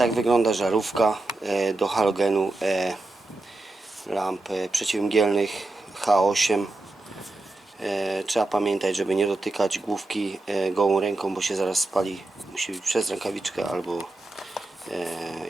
tak wygląda żarówka e, do halogenu e, lamp e, przeciwmgielnych H8. E, Trzeba pamiętać, żeby nie dotykać główki gołą ręką, bo się zaraz spali. Musi być przez rękawiczkę albo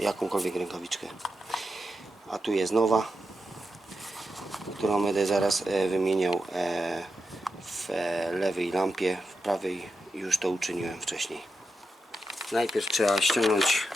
jakąkolwiek rękawiczkę. A tu jest nowa, którą będę zaraz wymieniał w lewej lampie, w prawej już to uczyniłem wcześniej. Najpierw trzeba ściągnąć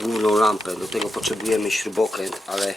główną lampę. Do tego potrzebujemy śrubokręt, ale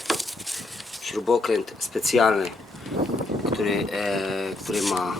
śrubokręt specjalny, który, e, który ma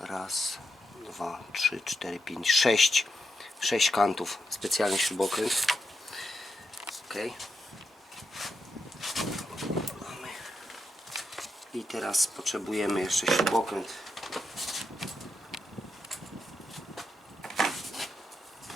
e, raz, dwa, trzy, cztery, pięć, sześć, sześć kantów. Specjalny śrubokręt. Ok. I teraz potrzebujemy jeszcze śrubokręt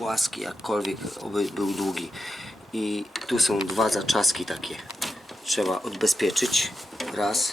płaski, jakkolwiek oby był długi. I tu są dwa zaczaski takie. Trzeba odbezpieczyć. Raz,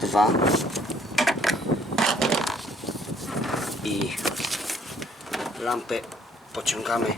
dwa. I lampę pociągamy,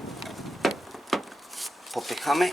popychamy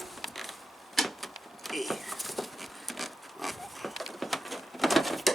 i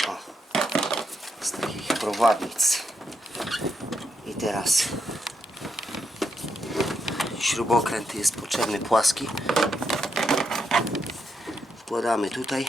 o, z takich prowadnic. I teraz śrubokręt jest potrzebny płaski. Wkładamy tutaj.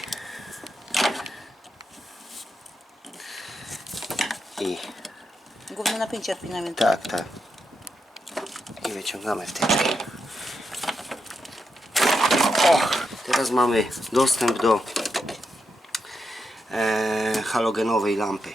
I Główne napięcie odpinamy. tak, tak. I wyciągamy wtyczkę o, teraz mamy dostęp do e, halogenowej lampy.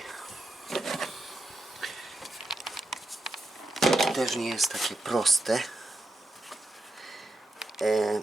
Też nie jest takie proste E,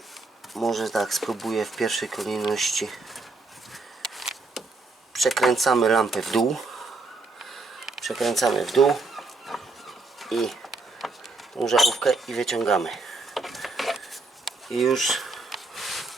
może tak spróbuję w pierwszej kolejności. Przekręcamy lampę w dół. Przekręcamy w dół i tą żarówkę i wyciągamy. I już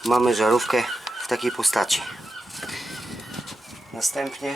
mamy żarówkę w takiej postaci. Następnie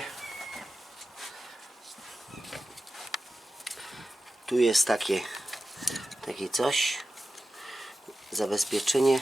tu jest takie takie coś zabezpieczenie.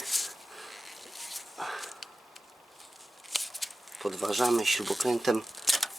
Podważamy śrubokrętem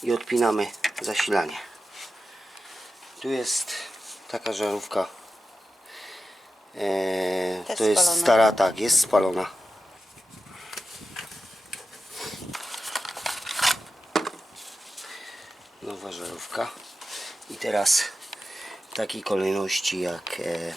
i odpinamy zasilanie. Tu jest taka żarówka. Eee, to jest spalona. stara, tak, jest spalona. Nowa żarówka. I teraz w takiej kolejności jak e,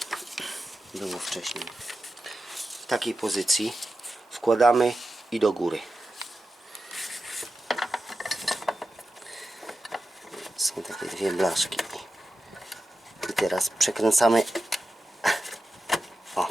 było wcześniej takiej pozycji wkładamy i do góry. Są takie dwie blaszki. I teraz przekręcamy. O.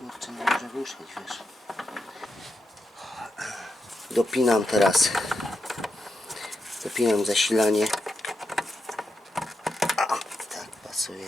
Kurczę nie może ruszyć wiesz. Dopinam teraz. Dopinam zasilanie a, tak pasuje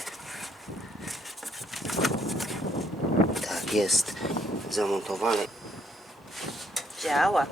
tak jest zamontowane. Działa.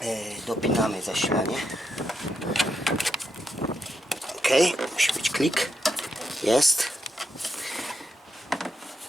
e, dopinamy zasilanie ok musi być klik. Jest.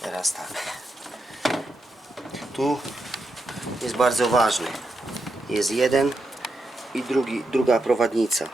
Teraz tak. Tu jest bardzo ważny. Jest jeden i drugi, druga prowadnica.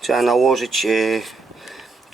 Trzeba nałożyć e,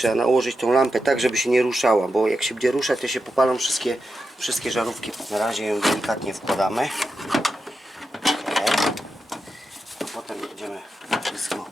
trzeba nałożyć tą lampę tak żeby się nie ruszała bo jak się będzie ruszać to się popalą wszystkie, wszystkie żarówki. Na razie ją delikatnie wkładamy. A potem będziemy wszystko no,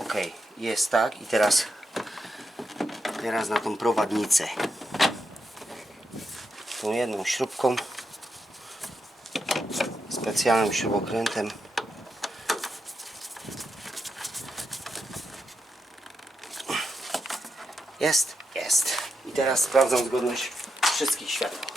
ok jest tak. I teraz teraz na tą prowadnicę. Tą jedną śrubką. Specjalnym śrubokrętem jest, jest. I teraz sprawdzam zgodność wszystkich światła